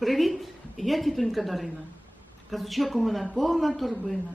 Привіт, я тітонька Дарина. Казочок у мене повна торбина.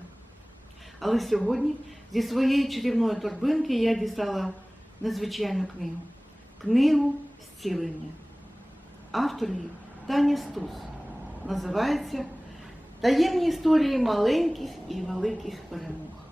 Але сьогодні зі своєї чарівної торбинки я дістала незвичайну книгу. Книгу зцілення. Автор її Таня Стус. Називається Таємні історії маленьких і великих перемог.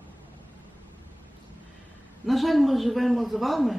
На жаль, ми живемо з вами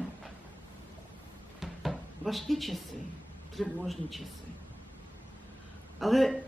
важкі часи, тривожні часи. Але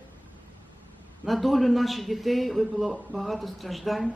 на долю наших дітей випало багато страждань,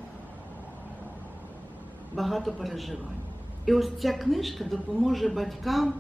багато переживань. І ось ця книжка допоможе батькам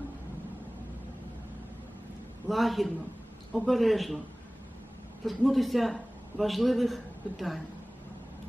лагідно, обережно торкнутися важливих питань,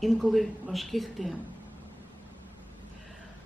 інколи важких тем.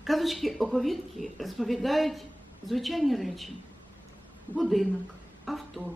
Казочки оповідки розповідають звичайні речі: будинок, авто,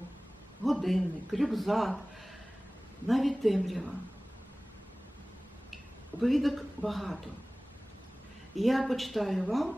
годинник, рюкзак, навіть темрява. Оповідок багато. Я почитаю вам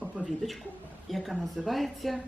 оповідочку, яка називається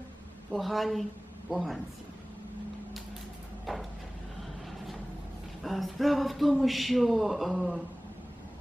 Погані поганці. Справа в тому, що е,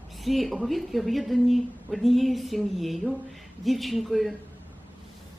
всі оповідки об'єднані однією сім'єю, дівчинкою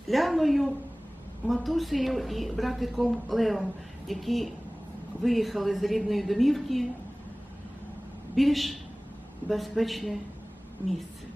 Ляною, матусею і братиком Леом, які виїхали з рідної домівки більш безпечне місце.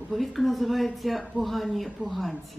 Оповідка називається Погані поганці.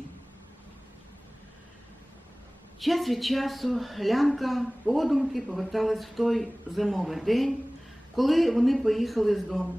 Час від часу Лянка подумки поверталась в той зимовий день, коли вони поїхали з дому.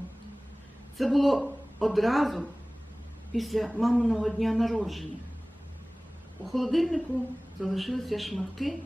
Це було одразу після маминого дня народження. У холодильнику залишилися шматки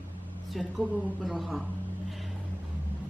святкового пирога.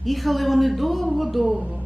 Їхали вони довго-довго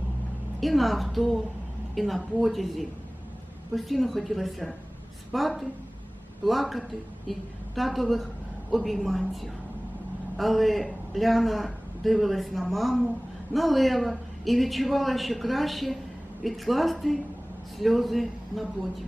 і на авто, і на потязі. Постійно хотілося спати, плакати і татових обійманців. Але Ляна дивилась на маму, на Лева і відчувала, що краще відкласти сльози на потім.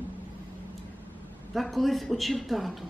Так колись учив тато.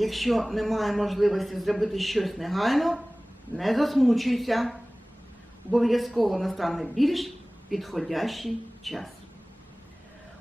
Якщо немає можливості зробити щось негайно, не засмучуйся. Обов'язково настане більш підходящий час.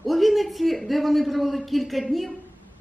У Вінниці, де вони провели кілька днів,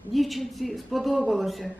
дівчинці сподобалося.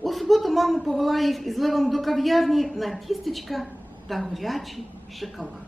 У суботу мама повела їх із левом до кав'ярні на тістечка та гарячий шоколад.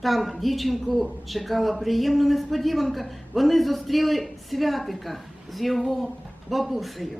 Там дівчинку чекала приємна несподіванка. Вони зустріли святика з його бабусею.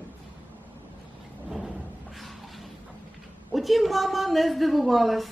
Утім, мама не здивувалась.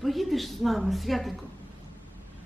Поїдеш з нами, святику?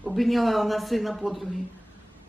обійняла вона сина подруги.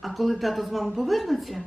А коли тато з мамою повернуться,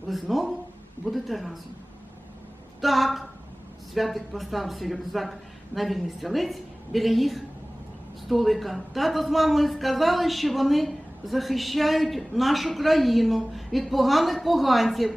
ви знову будете разом. Так, святик поставив свій рюкзак на вільний стілець біля їх столика. Тато з мамою сказали, що вони захищають нашу країну від поганих поганців.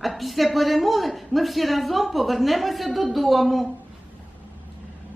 А після перемоги ми всі разом повернемося додому.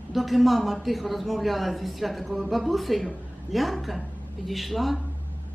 Доки мама тихо розмовляла зі святиковою бабусею, Лянка підійшла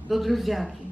до друзяки.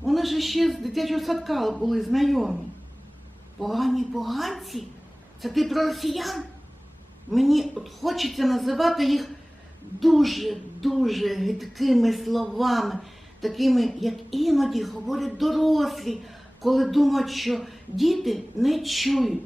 Вони ж ще з дитячого садка були знайомі. Погані поганці? Це ти про росіян? Мені от хочеться називати їх дуже-дуже гидкими словами, такими, як іноді говорять дорослі, коли думають, що діти не чують.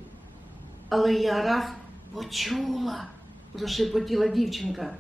Але я раз почула, прошепотіла дівчинка.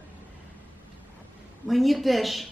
Мені теж.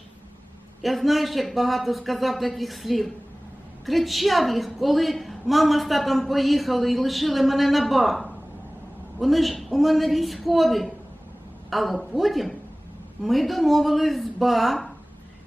Я знаєш, як багато сказав таких слів. Кричав їх, коли мама з татом поїхали і лишили мене на ба. Вони ж у мене військові. Але потім ми домовились з ба,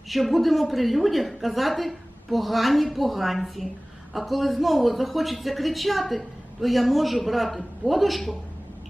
що будемо при людях казати погані поганці. А коли знову захочеться кричати, то я можу брати подушку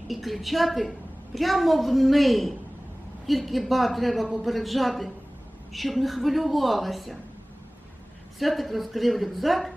і кричати прямо в неї. Тільки ба треба попереджати, щоб не хвилювалася. Святик розкрив рюкзак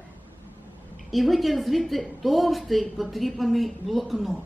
і витяг звідти товстий потріпаний блокнот.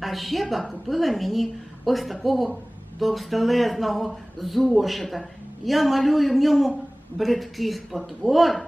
А ще ба купила мені ось такого товстелезного зошита. Я малюю в ньому бридких потвор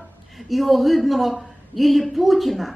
і огидного Ліліпутіна,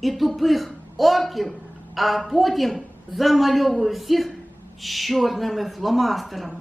і тупих орків, а потім замальовую всіх чорними фломастерами.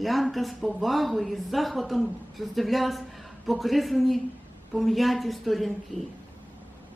Лянка з повагою і з захватом роздивлялась покреслені пом'яті сторінки.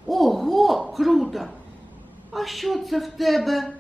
Ого, круто! А що це в тебе?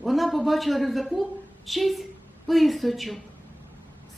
Вона побачила рюкзаку чийсь писочок.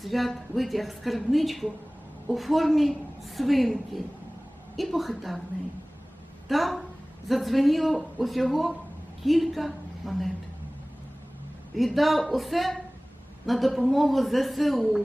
Свят витяг скарбничку у формі свинки і похитав неї. Там задзвеніло усього кілька монет. Віддав усе на допомогу ЗСУ,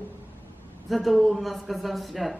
задоволено сказав свят.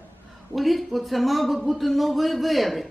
Улітку це мав би бути новий велик.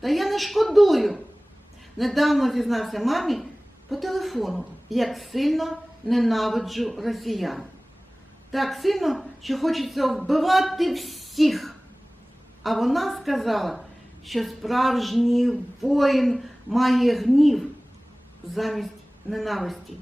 Та я не шкодую. Недавно зізнався мамі по телефону, як сильно ненавиджу росіян. Так сильно, що хочеться вбивати всіх. А вона сказала, що справжній воїн має гнів замість ненависті.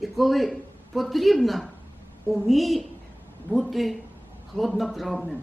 І коли потрібно, уміє бути хладнокровним.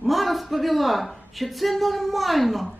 Ма розповіла, що це нормально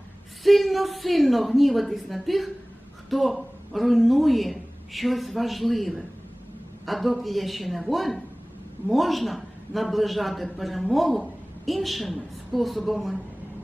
сильно-сильно гніватись на тих, хто руйнує щось важливе. А доки я ще не воїн, можна наближати перемогу іншими способами.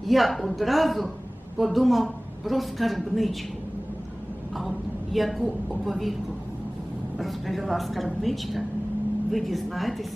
Я одразу подумав про скарбничку. А от яку оповідку розповіла скарбничка, ви дізнаєтесь,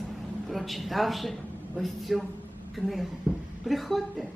прочитавши ось цю книгу. Приходьте,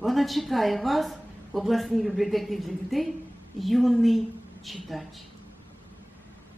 вона чекає вас в обласній бібліотеці для дітей юний читач.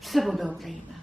Все буде Україна!